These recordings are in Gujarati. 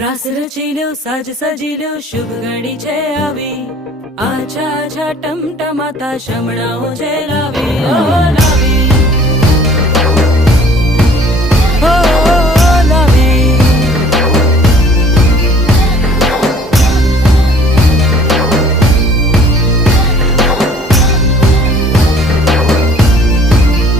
રાસ રચી લ્યો સાજ સજી લ્યો શુભ ઘડી છે આવી. આછા આછા ટમટમાતા શમણાઓ છે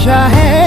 नशा है